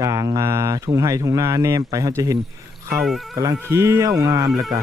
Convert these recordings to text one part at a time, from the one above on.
กลางอ่าทุ่งไห่ทุ่งนาแนมไปเขาจะเห็นเข้าวกำลังเคี้ยวงามแล้วก็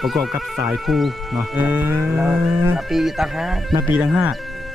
ประกอบกับสายภูเนาะเออนาปีตังห้านาปีทั้งห้า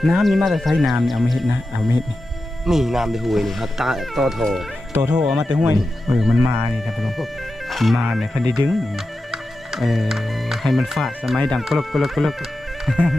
น้ำนี่มาแต่ใช้น้ำนี่เอาไม่เห็ดนะเอาไม่เห็ดนี่มีน้ำในห้วยนี่ครับตาต่อทอโตโทเอามาแต่ห้วยนี่เออมันมานี่ท่านผู้ชมมันมาเนี่ยพันได้ดึงนี่เออให้มันฟาดสมัยดังกลกกลกกลก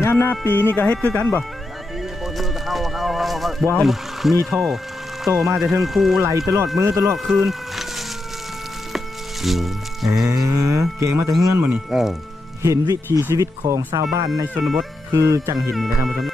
ยามหน้าปีนี่ก็เฮ็ดคือกันบ่นาปีโบซูเฮาเฮาเฮาเฮาบ่เอามีโท โตมาแต่เทิงคูไหลตลอดมือตลอดคืนเออเก่งมาแต่เฮือนบ่นี่เออ เห็นวิถีชีวิตของชาวบ้านในชนบทคือจังเห็นนี่นะครับท่านผู้ชม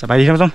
สบายดีท่านผู้ชม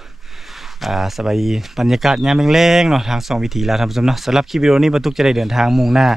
อ่าสบายดีบรรยากาศยามแรงๆเนาะทางสองวิถีแล้วท่านผู้ชมเนาะสำหรับคลิปวิดีโอนี้บรรทุกจะได้เดินทางมุ่งหน้า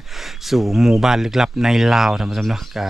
สู่หมู่บ้านลึกลับในลาวท่านผู้ชมเนาะก็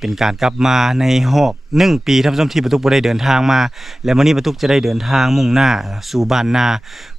เป็นการกลับมาในหอบหนึ่งปีท่านผู้ชมที่บรรทุกบ่ได้เดินทางมา และวันนี้บรรทุกจะได้เดินทางมุ่งหน้า สู่บ้านนา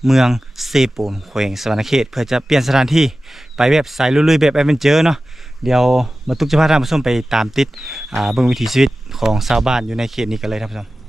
เมืองเซโปนแขวงสวรรณเขต เพื่อจะเปลี่ยนสถานที่ไปแบบสายลุยๆแบบแอดเวนเจอร์เนาะเดี๋ยวบรรทุกจะพาท่านผู้ชมไปตามติดอ่าเบิ่งวิถีชีวิตของชาวบ้านอยู่ในเขตนี้กันเลยท่านผู้ชม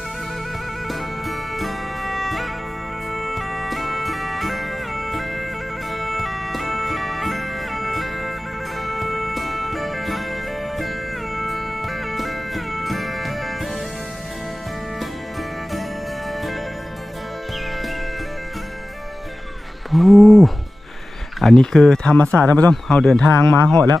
อันนี้คือธรรมศาสตร์ท่านผู้ชมเราเดินทางมาหอดแล้ว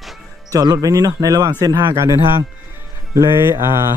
จอดรถไว้นี่เนาะในระหว่างเส้นทางการเดินทาง เลยอ่า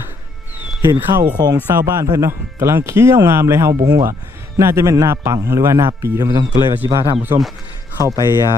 เห็นเข้าของชาบ้านเพิ่อนเนาะกำลังเคี้ยวงามเลยเฮาบ่ฮู้ว่าน่าจะเป็นหน้าปังหรือว่าหน้าปีท่านผู้ชมก็เลยว่าสิพาท่านผู้ชมเข้าไปอ่า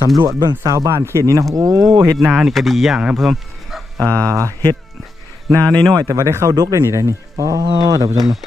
สำรวจเบื้องชาวบ้านเขตนี้เนาะโอ้เฮ็ดนานี่ก็ดีอย่างนะท่านผู้ชมอ่าเฮ็ดนาน้อยๆแต่ว่าได้เข้าดกได้นี่ได้นี่อ๋อท่านผู้ชมเนาะ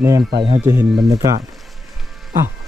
แนมไปเฮาจะเห็นบรรยากาศ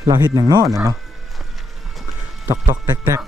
เราเห็ดอย่างนอน่ะเนาะตอกตอกแตกแตก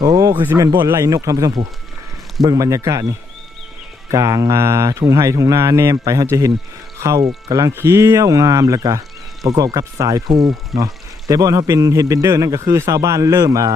โอ้คือสิเมนบ่อนไล่นกทำไปทั้งผู้เบิ่งบรรยากาศนี่กลางทุ่งไห่ทุ่งนาแนมไปเขาจะเห็นเข้าวกำลังเคี้ยวงามแล้วก็ประกอบกับสายภูเนาะแต่บ่อนเขาเป็นเห็นเป็นเดินนั่นก็คือชาวบ้านเริ่มอ่า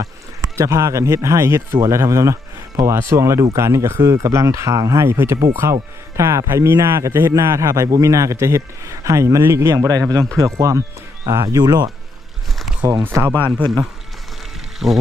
จะพากันเฮ็ดให้เฮ็ดสวนแล้วท่านผู้ชมเนาะเพราะว่าช่วงฤดูกาลนี่ก็คือกำลังทางให้เพื่อจะปลูกข้าวถ้าไผมีหน้าก็จะเฮ็ดหน้าถ้าไผบ่มีหน้าก็จะเฮ็ดให้มันหลีกเลี่ยงบ่ได้ท่านผู้ชมเพื่อความอ่าอยู่รอด ของชาวบ้านเพื่อนเนาะโอ้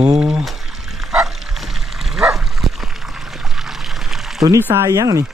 ตัวนี้ทรายยังนี่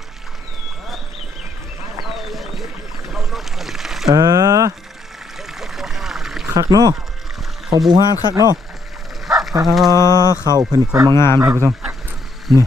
เออคักเนาะของบูฮานคักเนาะเข่าเพิ่นคนมางามเลยผู้ชมนี่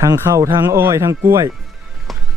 ทางเข้าทางอ้อยทางกล้วย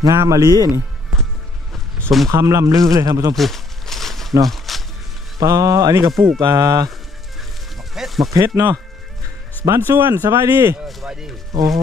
งามมาลีนี่ สมคำล่ำลือเลยท่านผู้ชมผู้เนาะ ปออันนี้ก็ปลูกอ่าเพชรหมักเพชรเนาะบ้านส่วนสบายดีเออสบายดี โอ้โห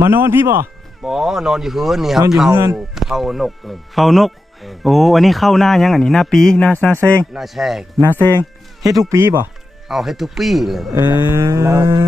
มานอนพี่บ่บ่นอนอยู่พื้นนี่ครับนอนอยู่เผาเฮือนเผานกนี่เฝ้านกเออโอ้อันนี้เข้าหน้ายังอันนี้หน้าปีหน้าหน้าเซงหน้าแช่หน้าเซงเฮ็ดทุกปีบ่เอาเฮ็ดทุกปีเลยเอ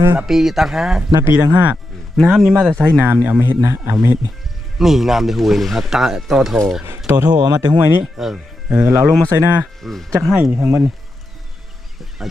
อนาปีตังห้าหน้าปีทั้งห้าน้ำนี่มาแต่ใช้น้ำนี่เอามาเฮ็ดนะเอามาเฮ็ดนี่นี่น้ำในห้วยนี่ครับตาต่อทอโตโทเอามาแต่ห้วยนี้ เออเออเราลงมาใส่หน้าอืม จักให้นี่ทั้งบัดนี่อะ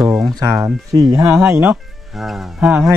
สองสามสี่ห้าให้เนาะอ่าห้าให้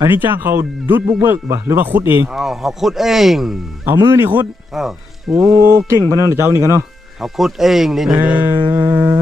อันนี้จ้างเขาดุดบุกเบิกบ่หรือว่าขุดเอง เอาเขาขุดเองเอามือนี่ขุด เออโอ้เก่งปานนั้นเจ้านี่กันเนาะเขาขุดเองนี่เอนี่นี่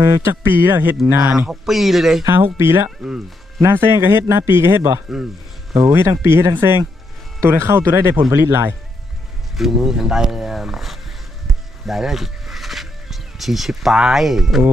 อจักปีแล้วเฮ็ดนานี่หกปีเลยเด้ห้าหกปีแล้วอืมหน้าแซงก็เฮ็ดหน้าปีก็เฮ็ดบ่อืมโอ้เฮ็ดทั้งปีเฮ็ดทั้งแซงตัวได้เข้าตัวได้ได้ผลผลิตหลาย ปีนี้ฉันได้เอิ่มได้ได้ ชีชิปลายโอ้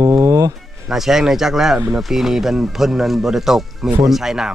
นาแช่งในจักแล้วบนปีนี้เป็นเพิ่นนั้นบ่ได้ตกมีฝนแต่ใช้น้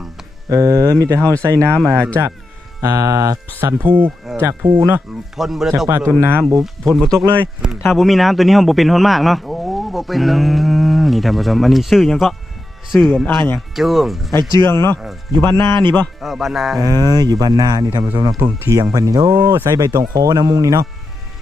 เออ มีแต่เฮาใส่น้ำอ่าอืมจากอ่าสันภูเออจากภูเนาะำพ่นบ่ได้จากตก ป่าเลยต้นน้ำบ่ฝนบ่ตกเลย อืม ถ้าบ่มีน้ำตัวนี้เฮาบ่เป็นฮอนมากเนาะโอ้บ่เป็นอืเลยมนี่ท่านผู้ชมอันนี้ชื่อหยังก็ชื่ออันอ้ายหยังเจือง ไอ้เจืองเนาะเอออยู่บ้านนานี่บ่ เออบ้านนาเอออยู่บ้านนานี่ท่านผู้ชมเนาะเพิ่งเที่ยงเพิ่นนี่โอ้ใส่ใบตองโคนะมุงนี่เนาะ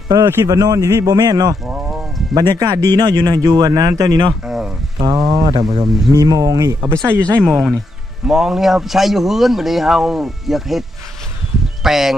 เออคิดว่านอนอยู่พี่บ่แม่นเนาะอ๋อบรรยากาศดีเนาะอยู่นะอยู่อันนั้นเจ้านี่เนาะเอออ๋อท่านผู้ชมมีมองนี่เอาไปใส่อยู่ใส่มองนี่มองนี่ครับใช้อยู่เฮือนบ่ได้เฮาอยากเฮ็ดแปลง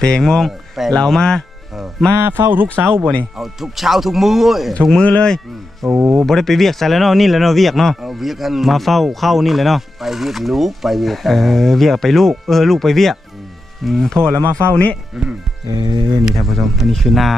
เพลงมองแปลง เรามาเออมาเฝ้าทุกเช้าบ่นี่เอาทุกเช้าทุกมื้อเว้ย ทุกมือเลย อืม โอ้บ่ได้ไปเวียกใส่แล้วเนาะนี่แหล้วเนาะเวียกเนาะเอาเวียกกันมาเฝ้าเข้านี่แหละเนาะไปเวียกลูกไปเวียกเออเวียกไปลูกเออลูกไปเวียกม อืมพ่อแล้วมาเฝ้านี้อืมเออนี่ท่านผู้ชมอันนี้คือนา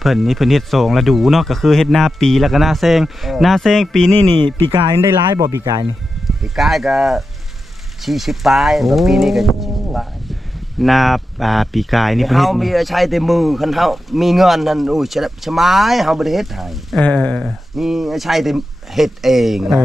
เพิ่นนี่เพิ่นเฮ็ดสองฤดูเนาะก็คือเฮ็ดนาปีแล้วก็นาแซงเออนาแซงปีนี้นี่ปีกายนี่ได้ร้ายบ่ปีกายนี่ปีกายก็ชีชิปลายโอ้ปีนี้ก็ชีชิปลายนาอ่าปีกายนี่เพิ่นเฮาเฮ็ดมีใช้แต่มือคันเฮามีเงินนั่นโอ้ยชะชะไม้เฮาบ่ได้เฮ็ดให้เออเออเออมีใช้แต่เฮ็ดเองเอ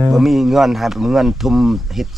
อบ่มีเงินให้เป็นเงินทุมเฮ็ด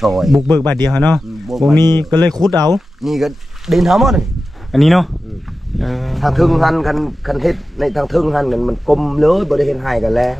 ชอยบุกเบิกบาทเดียวเนาะอืบ่มีก็เลยขุดเอา นี่ก็ดินเฮาหมดนี่อันนี้เนาะอืมเออทางทึงหันกันกันเฮ็ดในทางทึงหันกันมันกลมเลยบ่ได้เฮ็ดให้กันแล้ว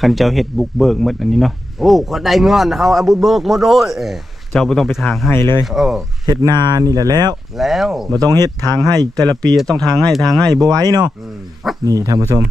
คันเจ้าเฮ็ดบุกเบิกหมดอันนี้เนาะโอ้คนได้เงินเฮาเอาบุญเบิกหมดโอ้ยเอ้ยเจ้าบ่ต้องไปทางให้เลยเออเฮ็ดนานี่แหละแล้ว แล้วบ่ต้องเฮ็ดทางให้แต่ละปีต้องทางให้ทางให้บ่ไหว้เนาะอืมนี่ท่านผู้ชม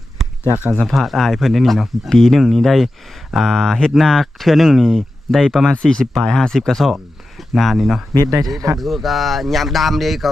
จากการสัมภาษณ์อายเพิ่นได้นี่เนาะปีหนึงนี่ได้อ่าเฮ็ดนาเทื่อหนึงนี่ ได้ประมาณ 40ปลาย50 กระสอบนานี่เนาะเม็ดได้นี่บางเทื่อก็ยามดำนี่ก็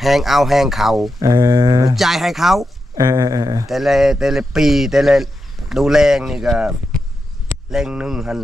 แหงเอาแหงเขาเออจ่ายให้เขา เออเออเออเออแต่ละแต่ละปีแต่ละดูแรงนี่ก็แรงหนึงหัน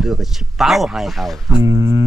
เดือก็ชิบเป้าให้เขาอื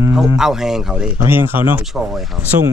มเขาเอาแหงเขาดิเอาแฮงเขาเนาะเขาชอยเขาส่ง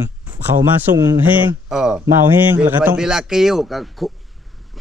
เขามาส่งแฮงเออมาเอาแฮงแล้วก็ต้องเวลากิ้วก็คุ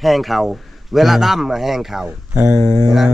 แหงเขา เวลาดำก็แหงเขาเออเวลา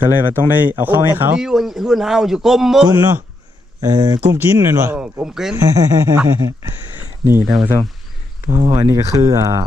ก็เลยว่าต้องได้เอาเข้าให้เขาโอ้พอดีว่าเฮือนเฮาอยู่ก้มมืกุ้มเนาะเออกุ้มกินนั่นวะเออก้มกินนี่ท่านผู้ชมก็อันนี้ก็คืออ่า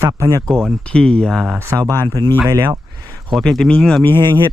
ทรัพยากรที่อ่าชาวบ้านเพิ่นมีไว้แล้ว ขอเพียงแต่มีเหือมีแห้งเฮ็ด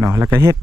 เนาะแล้วก็เฮ็ด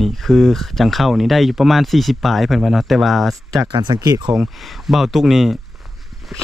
นี่คือจังเข้านี่ได้อยู่ประมาณ 40ปลายเพิ่นว่าเนาะแต่ว่าจากการสังเกตของเบ้าตุกนี่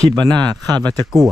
คิดว่าน่าคาดว่าจะกลัว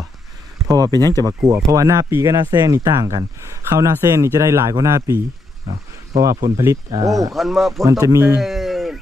เพราะว่าเป็นหยังจะบ่กลัว เพราะว่าหน้าปีกับหน้าแซงนี่ต่างกันข้าวหน้าแซงนี่จะได้หลายกว่าหน้าปีเนาะเพราะว่าผลผลิตอ่า โอ้คันมาพ้มันจะมีตกแต่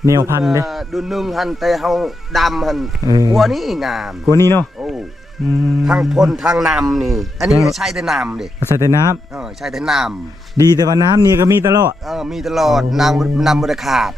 แนวพันธุ์เด้ดุนหนึงหันแต่เฮาดำหันเออ หัวนี้งามกว่านี้เนาะโอ้อืมทางพ่นทางนำนี่ อันนี้เออใช้แต่น้ำดิใส่แต่น้ำเออใช้แต่น้ดีแต่ว่าน้ำนี่ก็มีตลอดำเออมีตลอดโอ้น้ำน้ำบริขาด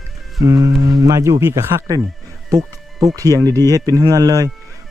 อืมมาอยู่พี่กับคักได้นี่ปลูกปลูกเทียงดีๆเฮ็ดเป็นเฮือนเลย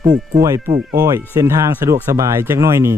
ปลูกกล้วยปลูกอ้อย เส้นทางสะดวกสบายจักหน่อยนี่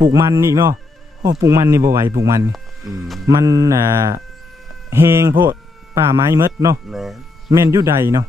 ปลูกมันอีกเนาะโอ้ปลูกมันนี่บ่ไหวปลูกมันนี่อืมมันเอ่อแหงโพดป่าไม้หมดเนาะแม่นแม่นอยู่ใดเนาะ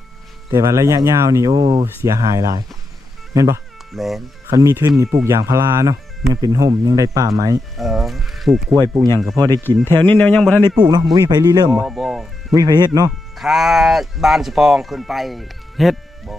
แต่ว่าระยะยาวนี่โอ้เสียหายหลายแม่นบ่แม่นคันมีทุนนี่ปลูกยางพาราเนาะยังเป็นห่มยังได้ป่าไม้เออปลูกกล้วยปลูกหยังก็พอได้กินแถวนี้แนวยังบ่ทันได้ปลูกเนาะบ่มีไผรีเริ่มบ่บ่บ่มีไผเฮ็ดเนาะ ค่าบ้านสปองขึ้นไปเฮ็ด บ่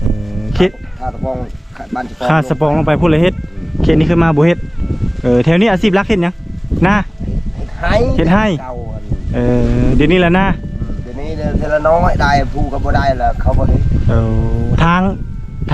เออ คิดค่าสปองค่าบ้านสปองค่าสปองลงไปพูดเลยเฮ็ดอืมเขตนี้คือมาบ่เฮ็ดเออแถวนี้อาชีพหลักเฮ็ดหยังนาให้เฮ็ดให้เก่าอันเออเดี๋ยวนี้แหละนาเดี๋ยวนี้เดี๋ยวเทละน้อยได้ผู้ก็บ่ได้แล้วเขาบ่เฮ็ดเออทาง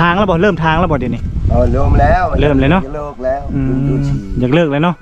ทางแล้วบ่เริ่มทางแล้วบ่เดี๋ยวนี้เออเริ่มแล้วเริ่มเลยเนาะเลิกแล้วอืมดูชีอยากเลิกแล้วเนาะ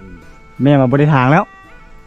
แม่มาบ่ได้ทางแล้ว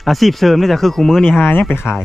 อาชีพเสริมนี่จะคือคู่มือนี่หายังไปขาย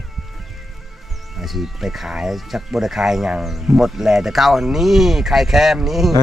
อาชีพไปขายจักบ่ได้ขายหยังหมดแล้วแต่เก่าอันนี้ขายแคมนี่เอ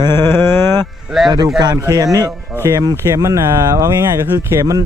อแล้วฤดูการเค็มนี่แล้วเค็มเค็มมันอ่าว่าง่ายๆก็คือเค็มมัน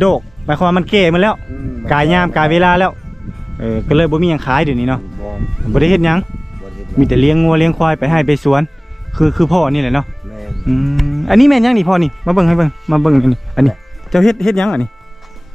โดกหมายความว่ามันเก้มันแล้วอืมกายยามกายเวลาแล้วเออก็เลยบ่มีหยังขายเดี๋ยวนี้เนาะบ่บ่ได้เฮ็ดหยังบ่ได้เฮ็ดหยังมีแต่เลี้ยงงัวเลี้ยงควายไปให้ไปสวน คือคือพ่อนี่แหละเนาะแม่นอืมอันนี้แม่นยังนี่พ่อนี่มาเบิ่งให้เบิ่งมาเบิ่งอันนี้อันนี้เจ้าเฮ็ดเฮ็ดยังอันนี้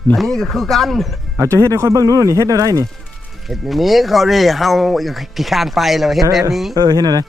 นี่อันนี้ก็คือกันเอาเจ้าเฮ็ดให้ค่อยเบิ่งดูหน่อยนี่เฮ็ดได้นี่ เฮ็ดแบบนี้เขาได้เฮาขี้คร้านไปแล้วเฮ็ดแบบนี้ เออเฮ็ดได้นี่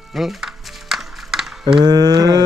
เอ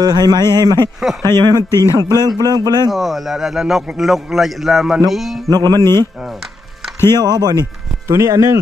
อให้ไหมให้ไหมให้ยังไมมันติงดังเปลืองเปลืองเปลืองเออแล้วแล้วแล้วนกนกแล้วแล้วมันนกนี้นกแล้วมันหนีเออเที่ยวเอาบ่นี่ ตัวนี้อันหนึง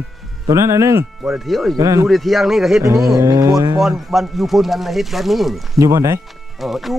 ตัวนั้นอันหนึงบ่ได้เที่ยวอยู่ก็นั่นอยู่ในเที่ยงนี่ก็เฮ็ดแบบนี้เออมีคนบอนบอนอยู่พุ่นนั่นน่ะเฮ็ดแบบนี้อยู่บ่อนใดเอออยู่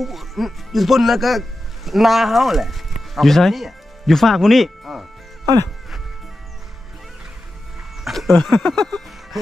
อยู่พุ่นแล้วก็นาเฮาแหละเาอยู่ไสแบบนี้อยู่ฝากพวกนี้เออเอาล่ะ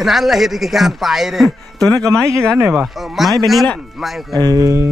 นั่นแหละเฮ็ดขี้คร้านไปเด้ตัวนั้นก็ไม้คือกันเลยบ่เออไม้เป็นนี่แหละไม้คือเอ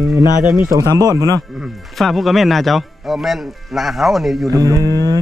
อน่าจะมีสองสามบ่อนพุ่นเนาะมฝากพวกก็แม่นนาเจ้าเออแม่นนาเฮานี่อยู่เอลุมอ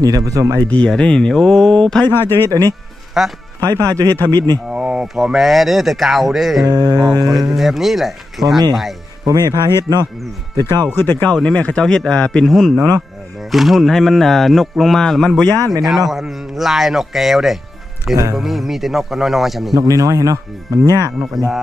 นี่ท่านผู้ชมไอเดียได้นี่โอ้ไผพาเจ้าเฮ็ดอันนี้ๆฮะไผพาเจ้าเฮ็ดทำมิดนี่อ๋อพ่อแม่เด้แต่เก่าเด้เออพ่อเขาเฮ็ดแบบนี้แหละขี้พ่อคร้าแม่นไปพ่อแม่พาเฮ็ดเนาะอืมแต่เก่าคือแต่เก่านี่แม่เขาเจ้าเฮ็ดอ่าเป็นหุ้นเนาะเนาะเออแม่เป็นหุ้นให้มันอ่านกลงมาแล้วมันบ่ย่านแม่นเก่าเนาะหันลายนกแก้วเด้ เดี๋ยวนี้เออบ่มีมีแต่นกก็น้อยๆชำนี้นกน้อยๆเนาะอืมมันยากนกเวอันนี้ลา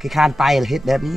ขี้คร้านไปแล้วเฮ็ดแบบนี้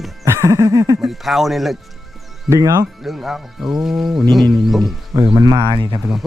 มันเผานี่เลยดึงเอาดึงเอาโอ้นี่นี่นี่ปุ๊บนี่เออมันมานี่ท่านผู้ชม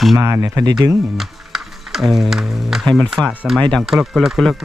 มันมาเนี่ยเพันได้ดึงนี่นี่เออให้มันฟาดสมัยดังกลกกลกกลก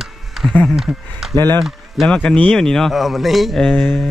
แล้วแล้วแล้วมันก็หนีอยู่นี่เนาะเออมันนี่เอ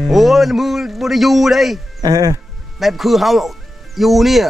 อโอ้ยมือบ่ได้อยู่เด้เออแบบคือเฮาอยู่เนี่ย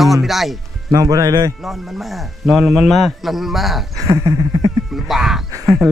นอนไม่ได้ นอนบ่ได้เลย นอนมันมานอนแล้วมันมามันมาลำบาก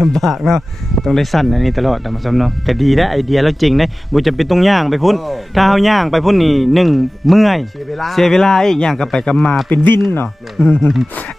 ลำบากเนาะต้องได้สั่นอันนี้ตลอดท่านผู้ชมเนาะแต่ดีได้ไอเดียแล้วจริงได้บ่จำเป็นต้องย่างไปพุ่นเออถ้าเฮาย่างไปพุ่นนี่หนึ่งเมื่อยเสียเวลาเสียเวลาอีกอย่างกลับไปกลับมาเป็นวินเนาะเนี่ย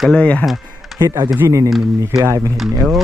ก็เลยอะเฮ็ดเอาจังซี่นี่นี่นี่นี่คืออายมันเห็นนี่โอ้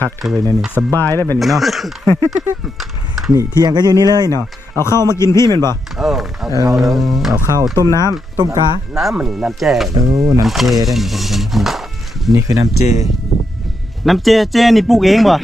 คักเลยนะนี่สบายแล้วแบบนี้เนาะนี่เที่ยงก็อยู่นี่เลยเนาะเอาข้าวมากินพี่แม่นบ่เออเอาเข้าเลยเอาข้าวต้มน้ำต้มกาน้ำมันนี่น้ำแจ้โอ้น้ำเจได้นี่ท่านผู้ชมนี่นี่คือน้ำเจ น้ำเจเจนี่ปลูกเองบ่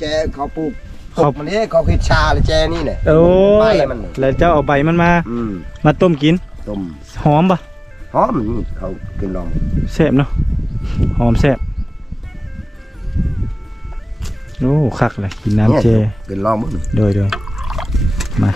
แจ้เขาปลูกเขาปลูกมันนี่เขาคิดชาเลยแจ้นี่เนี่ยโอ้ใบมันนี่แล้วเจ้าเอาใบมันมาอืมมาต้มกินต้มหอมบ่หอมนี่เขากินลองแซ่บเนาะ หอมแซ่บโอ้คักเลยกินน้ำเจกินลองมึงโดยโดยมา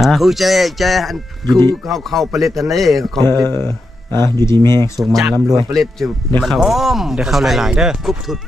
ฮะคือแจ้แจ้อันอยู่คือดีเขาเขาผลิตอันนี้เขาเอผลิตออะอยู่ดีแม่ส่งมาจักร่ำรวยผลิตจะเดี๋ยวมันเข้าหอมเดี๋ยวเข้าหลายๆเด้อกรุบทุด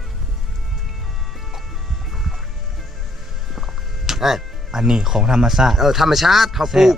อันนี้ของธรรมชาติเออธรรมชาติเขาปลูก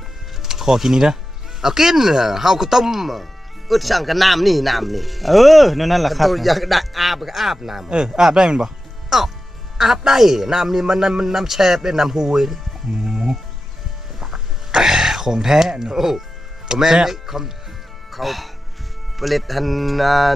ขอกินนี้เด้อเอากินเหรอเฮาก็ต้ม อึดสั่งกับน้ำนี่น้ำนี่เออนั่นนั่นแหละครับ ตัวอยากได้อาบก็อาบน้ำเอออาบได้แมันบ่อาบได้น้ำนี่มันมันมันน้ำแช่เป็นน้ำห้วยนี่อืมของแท้อันนี้โอ้แม่แซ่บไอ้เขาเขาผลิตทันอ่า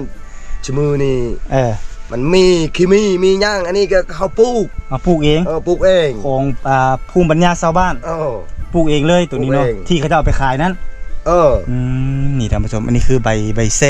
ชมือนี่เออมันมีเคมีมีหย่างอันนี้ก็เขาปลูกมาปลูกเองเออปลูกเองของอ่าภูมิปัญญาชาวบ้านเออปลูกเองเลยตัวนี้เนาะปลูกเองที่เขาจะเอาไปขายนั้น เอออืมนี่ท่านผู้ชม อันนี้คือใบใบเซ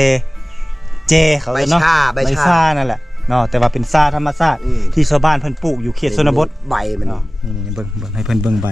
เจเขาใบเรียกเนาะชาใบชาซ่านั่นแหละเนาะแต่ว่าเป็นซ่าธรรมชาติอืม ที่ชาวบ้านเพิ่นปลูกอยู่เขตชนบทใบมันเนาะนี่นี่เบิ่งเบิ่งให้เพิ่นเบิ่งใบ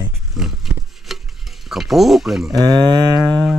เขาปลูกเลยนี่เออ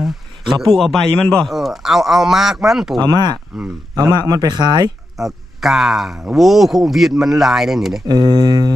เขาปลูกเอาใบมันบ่เออเอาเอามากมันปลูกเอามากอืมเอามากมันไปขาย เอากาโว้โควิดมันหลายได้นี่เด้เอ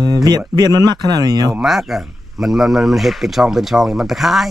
อเวียดเวียดมันมักขนาดนี้เอาเนาะมากอะมันมันมันมันเฮ็ดเป็นช่องเป็นช่องมันไปขาย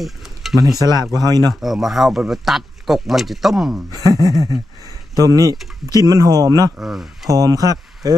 มันให้สลาดกว่าเฮาอีกเนาะเออมาเฮาไปไปตัดกกมันจะต้ม ต้มนี่กลิ่นมันหอมเนาะเออหอมคักเอ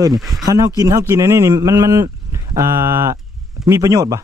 อนี่คันเฮากินเฮากินอันนี้นี่มันมันอ่ามีประโยชน์บ่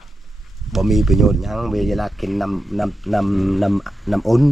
บ่มีประโยชน์หยังเวลากินน้ำน้ำน้ำน้ำน้ำอุ่น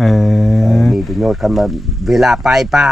เอเอออมีประโยชน์คันมาเวลาไปป่า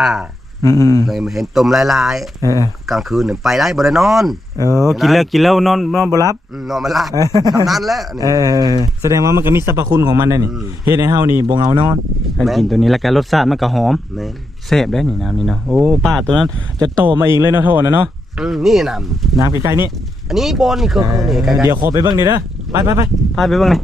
อืมอืมเลยมาเห็นต้มหลายเออๆกลางคืนนี่ไปได้บ่ได้นอน เออกินแล้วกินแล้วนอนนอนบ่หลับ อืมนอนไม่หลับเออเท่านั้นแหละนี่ เออแสดงว่ามันก็มีสรรพคุณของมันได้นี่อืมเฮ็ดให้เฮานี่บ่เหงานอนคันแม่น กินตัวนี้แล้วก็รสชาติมันก็หอมแม่นแซ่บได้นี่น้ำนี่เนาะโอ้ป้าตัวนั้นจะโตมาเองเลยเนาะโทษนะเนาะอืมนี่น้น้ำใกล้ๆนี่ำอันนี้บนนี่คือคือนี่ใกล้ๆเดี๋ยวขอไปเบิ่งนี่เด้อไปไปไปพาไปเบิ่งหนี่อย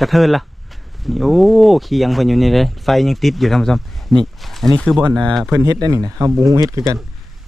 กระเทินล่ะ นี่โอ้เคียงเพิ่นอยู่นี่เลยไฟยังติดอยู่ท่านผู้ชมนี่ อันนี้คือบ่อนอ่าเพิ่นเฮ็ดได้นี่นะเฮาบ่ฮู้เฮ็ดคือกัน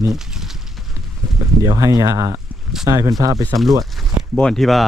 นี่เดี๋ยวให้อ่าอ้ายเพิ่นพาไปสำรวจบ่อนที่ว่า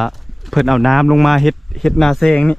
เพิ่นเอาน้ำลงมาเฮ็ดเฮ็ดนาแซงนี่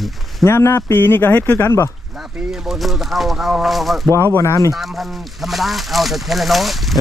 นี่ยามหน้าปีนี่ก็เฮ็ดคือกันบ่หน้าปีบ่ซื้อก็เฮาเฮาเฮาเฮาบ่เอาบ่น้ำนี่น้ำพันธรรมดาเอาแต่เทเลโนเอ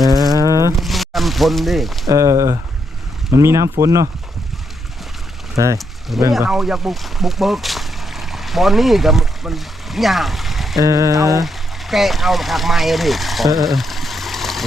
อน้ำพลดิเออ มันมีน้ำฝนเนาะใช่เบิ่งนี่ก่อนเอาอยากบุกบุกเบิก บอลนี่ก็มันยากเออเอาแกะเอาหักไม้ดิเออเออเออ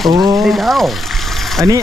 โอ้ดินเฮาอันนี้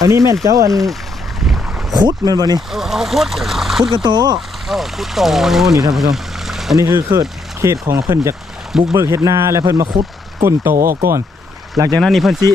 อันนี้แม่นเจ้าอันคุดแม่นบ่นี่เออเอาคุดคุดกระโตเออคุดโตโอ้นี่นี่ท่านผู้ชมอันนี้คือเขตเขตของเพิ่นจากบุกเบิกเฮ็ดนาแล้วเพิ่นมาคุดก้นโตออกก่อน หลังจากนั้นนี่เพิ่นสิ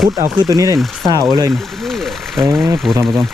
คุดเอาคือตัวนี้เลยนี่สาวเอาเลยนี่นี่เอ้ผู้ท่านผู้ชม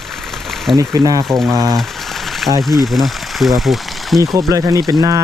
อันนี้คือนาของอ่าอาชีพเพิ่นเนาะคือว่าผู้ มีครบเลยท่างนี้เป็นนา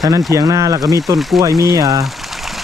ทางนั้นเถียงนาแล้วก็มีต้นกล้วยมีอ่า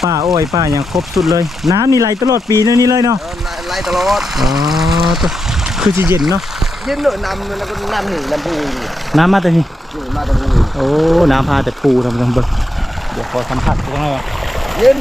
ป้าอ้อยป้าอย่างครบสุดเลย น้ำนี่ไหลตลอดปีเนอะนี่เลยเนาะเออไล่ตลอดอ๋อตัวคือสิเย็นเนาะเย็นเนอะนำแล้วก็นำหนึ่งนำพูนี่น้ำมาแต่นี่นี่มาตะพูโอ้น้ำพาแต่ภูท่านผู้ชมเบิ่งเดี๋ยวขอสัมผัสตรงนั้นเย็น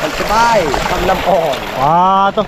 มันสบายทำน้ำอ่อนว้าต้อง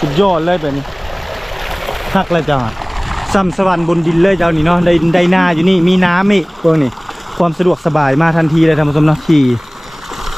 สุดยอดเลยแบบนี้คักเลยจ้า ซ้ำสวรรค์บนดินเลยเจ้านี่เนาะได้ได้นาอยู่นี่มีน้ำนี่พวกนี้ความสะดวกสบายมาทันทีเลยท่านผู้ชมเนาะที่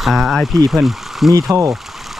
อ่าไอพีเพิ่นมีโทร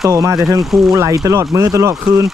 โตมาแต่เทิงภูไหลตลอดมือตลอดคืน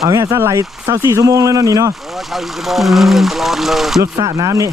เอาเงี้ยซะไหลเศร้าสี่ชั่วโมงแล้วเนาะนี่เนาะโอ้เช้ากี่ชั่วโมงอืมตลอดเลยรถสาดน้ำนี่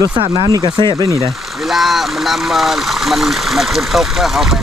รถสาดน้ำนี่กระเซฟได้นี่ได้เวลามันนำมามันมันฝนตกก็เอาไป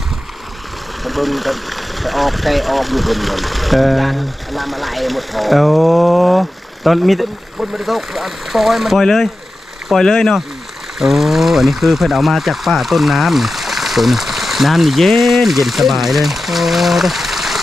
ตะบึงจะไปออกใจออกอยู่บนบนเออน้ำอะไรหมดทอโอ้ ตอนมีบนบนมันตกอันปล่อยมันปล่อยเลย ปล่อยเลยเนาะโอ้อันนี้คือเพิ่นเอามาจากป่าต้นน้ำนี่ตัวนี้น้ำนี่เย็นเย็นสบายเลยโอ้ตะ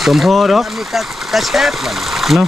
สมพอดอกน้ำนี่ก็กระแชบมันเนาะ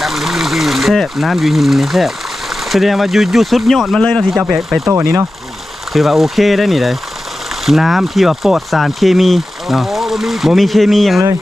น้ำนี่มีหินแทบน้ำอยู่หินนี่แทบแสดงว่าอยู่อยู่สุดยอดมันเลยเนาะที่จะเอาไปไปโต้นี่เนาะถือว่าโอเคได้นี่เลยน้ำที่ว่าปลอดสารเคมีโอ้เนาะโหบ่มีบ่มีเคมีอย่างเลย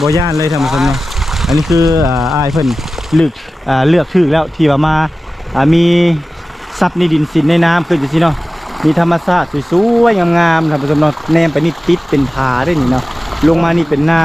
บ่ย่านเลยท่านผู้ชมเนาะอั นนี้คืออ่าอายเพิ่นเลือกอ่าเลือกชื่อแล้วที่ว่ามาอ่ามีทรัพย์ในดินสินในน้ำคือจังซี่เนาะมีธรรมชาติสวยๆงามๆท่านผู้ชมเนาะแนมไปนี่ติดเป็นผาได้นี่เนาะลงมานี่เป็นนา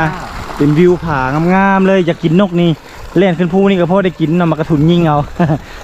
เป็นวิวผางามๆเลยอยากกินนกนี่เล่นขึ้นภูนี่ก็พอได้กินเนาะมากระทุนยิงเอา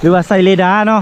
หรือว่าใส่เรดาร์เนาะ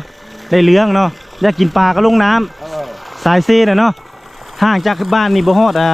ได้เลี้ยงเนาะอยากกินปลาก็ลงน้ำเออสายเซ่น่ะเนาะห่างจากบ้านนี่บ่ฮอดอ่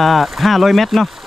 า500เมตรเนาะเอา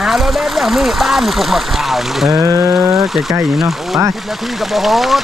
หาเราแม่นอย่างมีบ้านนี่พวกมะขาวนี่เออใกล้ๆนี่เนาะไปสิบนาทีกับบ่ฮอด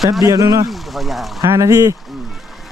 แป๊บเดียวนึงเนาะห้านาที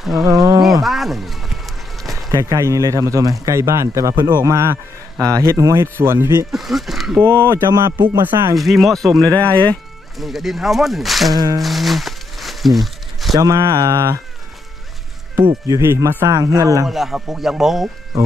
โอ้นี่บ้านนี่ใกล้ๆนี่เลยท่านผู้ชมไหมใกล้บ้านแต่ว่าเพิ่นออกมาเฮ็ดหัวเฮ็ดสวนนี่พี่โอ้จะมาปลูกมาสร้างพี่เหมาะสมเลยได้เอ้ยนี่ก็ดินเฮามดนี่เออนี่จะมาปลูกอยู่พี่มาสร้างเฮือนหลังาแล้วเฮาปลูกยางโบโอ้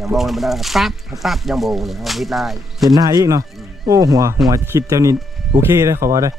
ยางโบมันได้ตัดตัดยางโบนี่เฮาเฮ็ดได้เห็นหน้าอีกเนาะโอ้หัวหัวคิดเจ้านี่โอเคเลยเขาว่าได้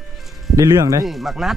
ได้เรื่องได้นี่มักนัด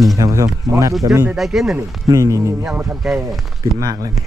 นี่ท่านผู้ชมมังนัดดูแบบจุดนี้ได้กินน่ะนี่นี่นี่นี่ยังมาทันแก่เป็นมากเลยนี่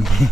นี่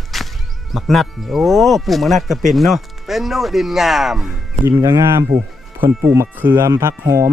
มักนัดนี่โอ้ปลูกมักนัดก็เป็นเนาะเป็นโนดินงาม ดินก็งามผู้คนปลูกมะเขือมพักหอม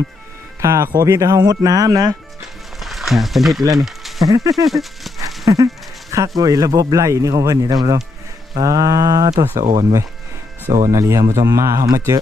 ถ้าขอเพียงแต่เฮาหดน้ำนะอ่าเป็นเห็ดอยู่แล้วนี่คักด้วยระบบไล่นี่ของเพิ่นนี่ท่านผู้ชม อ่าตัวสะโอนเว้ยสะโอนอะไรท่านผู้ชมมาเฮามาเจอ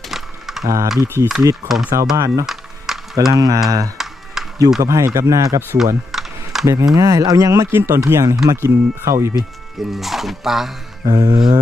อ่าวิถีชีวิตของชาวบ้านเนาะกำลังอ่าอยู่กับไร่กับนากับสวน แบบง่ายๆเอายังมากินตอนเที่ยงนี่มากินข้าวอยู่พี่ กินกินปลาเอ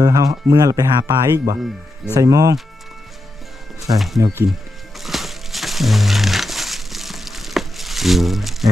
อเฮาเมื่อเราไปหาปลาอีกบ่อืมใส่หมอง ใส่แนวกิน เออ อืมเอ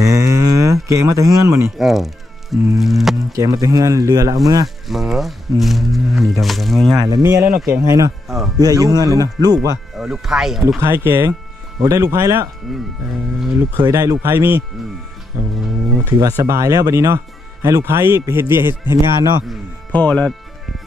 อเกงมาแต่เฮือนบ่นี่ เออ อืมเกงมาแต่เฮือนเรือแล้วเอาเมื่อเหมืออืมนี่เดากันง่ายๆแล้วเมียแล้วเนาะเกงให้เนาะเออเอื้ออยู่เฮือนเลยเนาะลูกว่ะเออลูกไผ่ครับลูกไผ่เกงโอ้ได้ลูกไผ่แล้วอืมเออลูกเคยได้ลูกไผ่มีอืมโอ้ถือว่าสบายแล้วบัดนี้เนาะให้ลูกไผ่ไปเฮ็ดเวียกเฮ็ดเฮ็ดงานเนาะอืมพ่อแล้ว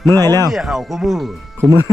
เมื่อยแล้วานี่เห่าคู่มือคุมือ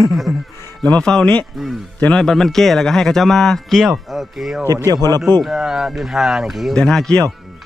แล้วมาเฝ้านี้อืมจะน้อยบัดมันแก่แล้วก็ให้เขาเจ้ามาเกี่ยวเออเกี่ยวเก็บเกี่ยวผลละปุ๊เดือนเดือนห้าเนี่ยเกี่ยวเดือนห้าเกี่ยวอืม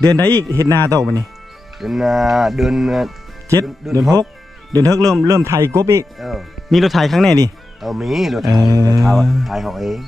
เดือนใดอีกเฮ็ดนาต่อบัดนี้เดือนอ่าเดือนอ่า เจ็ดเดืเดืออนนหหกกเดือนหกเริ่มเริ่มไถกบอีก เออมีรถไถข้างในดิ เออมีรถเอไถอรถไถไถเขาเอง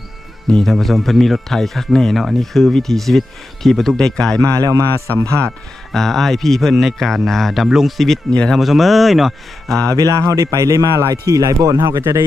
นี่ท่านผู้ชมเพิ่นมีรถไถคักแน่เนาะอันนี้คือวิถีชีวิตที่ประตุกได้กายมาแล้วมาสัมภาษณ์อ่าอ้ายพี่เพิ่นในการอ่าดำรงชีวิตนี่แหละท่านผู้ชมเอ้ยเนาะอ่าเวลาเฮาได้ไปเลยมาหลายที่หลายบ่อนเฮาก็จะได้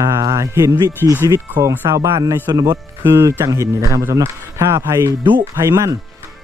อ่าเห็นวิถีชีวิตของชาวบ้านในชนบทคือจังเห็นนี่แหละท่านผู้ชมเนาะถ้าภัยดุภัยมั่น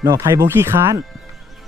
เนาะภัยบ่ขี้ค้าน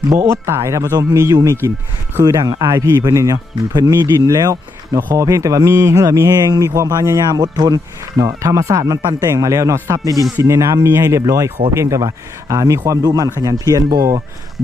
โบอดตายท่านผู้ชมมีอยู่มีกิน คือดังอายพี่เพิ่นนี่เนาะเพิ่นมีดินแล้วเนาะขอเพียงแต่ว่ามีเหือมีแหงมีความพยายามอดทนเนาะธรรมชาติมันปั้นแต่งมาแล้วเนาะทรัพย์ในดินสินในน้ำมีให้เรียบร้อย ขอเพียงแต่ว่าอ่ามีความดุมันขยันเพียรบ่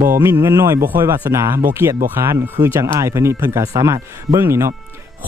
บ่หมิ่นเงินน้อยบ่ค่อยวาสนาบ่เกียร์โบค้าน คือจังอายเพิ่นนี่เพิ่นก็สามารถเบิ่งนี่เนาะ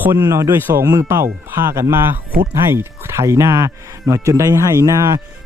คนเนาะด้วยสองมือเป้าพากันมาขุดให้ไถนาเนาะจนได้ให้นา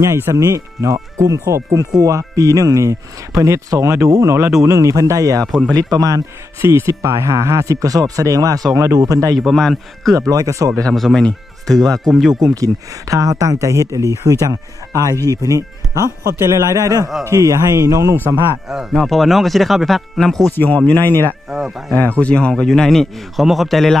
ใหญ่สำนี้เนาะกุมครอบกุมครัว ปีหนึ่งนี่เพิ่นเฮ็ดสองฤดูเนาะฤดูหนึ่งนี่เพิ่นได้อ่าผลผลิตประมาณ 40ปลายหา50 กระสอบ แสดงว่าสองฤดูเพิ่นได้อยู่ประมาณเกือบร้อยกระสอบเลยท่านผู้ชมไหมนี่ถือว่ากุมอยู่กุมกิน ถ้าเฮาตั้งใจเฮ็ดอีหลีคือจังอายพี่เพิ่นนี่ เอ้าขอบใจหลายๆได้เด้อเออเออที่ให้น้องนุ่งสัมภาษณ์เออ เนาะเพราะว่าน้องก็สิได้เข้าไปพักน้ำครูสีหอมอยู่ในนี่แหละเออไป เออครูสีหอมก็อยู่ในนี่อืมขอมาขอบใจหล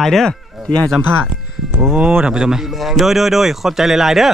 ายๆเด้อเออที่ให้สัมภาษณ์โอ้ท่านผู้ชมไหมดีแฮงโดยโดยโดยขอบใจหลาย ๆ เด้อ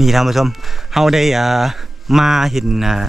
นี่ท่านผู้ชมเฮาได้อ่ามาเห็นอ่า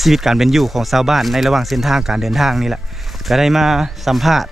ชีวิตการเป็นอยู่ของชาวบ้านในระหว่างเส้นทางการเดินทางนี่แหละ ก็ได้มาสัมภาษณ์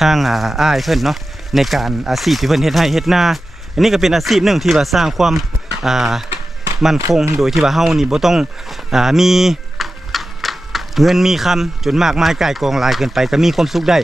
ทางอ่าอ้ายเพิ่นเนาะในการอาชีพที่เพิ่นเฮ็ดให้เฮ็ดนา อันนี้ก็เป็นอาชีพหนึ่งที่ว่าสร้างความอ่า มั่นคงโดยที่ว่าเฮานี่บ่ต้องอ่ามีเงินมีคำจนมากมายกายกองลายเกินไปก็มีความสุขได้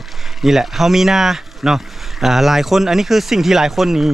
นี่แหละเฮามีหน้าเนาะอ่าหลายคนอันนี้คือสิ่งที่หลายคนนี่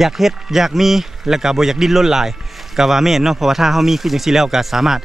อยากเฮ็ดอยากมีแล้วก็บ่อยากดิ้นรนหลายก็ว่าแม่นเนาะเพราะว่าถ้าเฮามีคือจังซี่แล้วก็สามารถ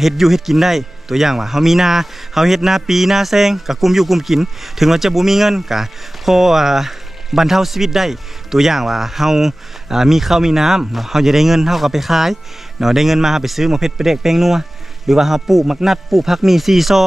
เฮ็ดอยู่เฮ็ดกินได้ตัวอย่างว่าเฮามีนาเฮาเฮ็ดนาปีนาแซงก็กุมอยู่กุมกิน ถึงเราจะบ่มีเงินก็พออ่า บรรเทาชีวิตได้ ตัวอย่างว่าเฮามีข้าวมีน้ำเนาะเฮาจะได้เงินเฮาก็ไปขายเนาะได้เงินมาไปซื้อหมะเพ็ดไปเด็กแป้งนัวหรือว่าเฮาปลูกมักนัดปลูกผักมีซีซอ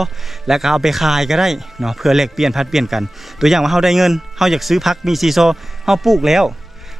แล้วก็เอาไปขายก็ได้เนาะเพื่อแลกเปลี่ยนพัดเปลี่ยนกัน ตัวอย่างว่าเฮาได้เงินเฮาอยากซื้อผักมีซีซอเฮาปลูกแล้ว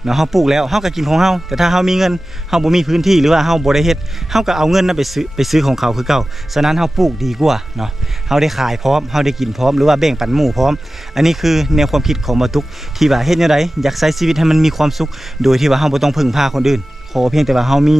นาะเราปลูกแล้วเราก็กินของเราแต่ถ้าเรามีเงินเราบ่มีพื้นที่หรือว่าเราบ่ได้เฮ็ดเราก็เอาเงินนั้นไปซื้อไปซื้อของเขาคือเก่าฉะนั้นเราปลูกดีกว่าเนาะเราได้ขายพร้อมเราได้กินพร้อมหรือว่าแบ่งปันหมู่พร้อม อันนี้คือแนวความคิดของมาตุกที่ว่าเฮ็ดแนวใดอยากใช้ชีวิตให้มันมีความสุข โดยที่ว่าเราบ่ต้องพึ่งพาคนอื่นขอเพียงแต่ว่าเฮามี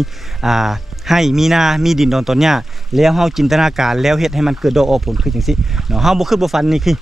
อ่าให้มีนามีดินดอนต้นหญ้าแล้วเฮาจินตนาการแล้วเฮ็ดให้มันเกิดดอกออกผลคือจังซี่เนาะเฮาบ่คือบ่ฟันนี่คือ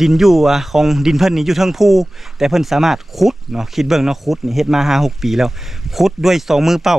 ดินอยู่ของดินเพิ่นนี่อยู่เทิงภูแต่เพิ่นสามารถขุดเนาะคิดเบิ่งเนาะขุดนี่เฮ็ดมา5 6ปีแล้วขุดด้วยสองมือเป้า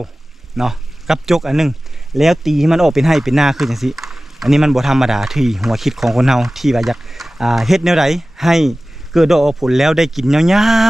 เนาะกับจกอันหนึงแล้วตีให้มันออกเป็นให้เป็นหน้าคือจังซี่อันนี้มันบ่ธรรมดาที่หัวคิดของคนเฮาที่ว่าอยากเฮ็ดแนวใดให้เกิดดอกอกผลแล้วได้กินยา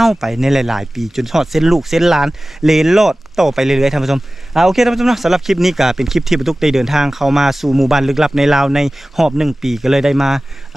วๆไปในหลาย ๆ ปีจนทอดเส้นลูกเส้นหลานเลนโลดต่อไปเรื่อยๆท่านผู้ชมอ่าโอเคท่านผู้ชมเนาะสำหรับคลิปนี้ก็เป็นคลิปที่บรรทุกได้เดินทางเข้ามาสู่หมู่บ้านลึกลับในลาวในหอบหนึ่งปีก็เลยได้มา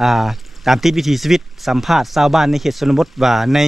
อ่า ตามติดวิถีชีวิตสัมภาษณ์ชาวบ้านในเขตชนบทว่าใน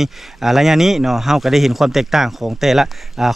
ระยะนี้เนาะเฮาก็ได้เห็นความแตกต่างของแต่ละ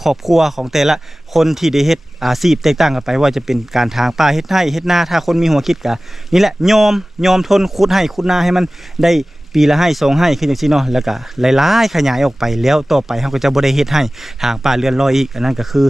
ครอบครัวของแต่ละคนที่ได้เฮ็ดอาชีพแตกต่างกันไป ว่าจะเป็นการทางป่าเฮ็ดไร่เฮ็ดนาถ้าคนมีหัวคิดก็นี่แหละยอมยอมทนขุดให้ขุดนาให้มันได้ ปีละให้สองให้คือจังซี่เนาะแล้วก็หลายๆขยายออกไปแล้วต่อไปเขาก็จะบ่ได้เฮ็ดให้ทางป่าเรือนลอยอีกอันนั้นก็คือ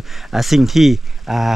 สิ่งที่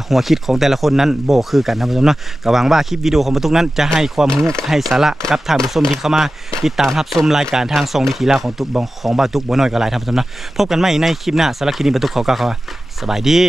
หัวคิดของแต่ละคนนั้นโบคือกันท่านผู้ชมเนาะก็หวังว่าคลิปวิดีโอของบรรทุกนั้นจะให้ความรู้ให้สาระกับทานผู้ชมที่เข้ามาติดตามรับชมรายการทางส่งวิถีลาของตุกของบ่าวตุกบ่น้อยก็หลายท่านผู้ชมเนาะพบกันใหม่ในคลิปหน้าสารคลิปนี้บรรทุกขอกล่าวคำว่าสบายดี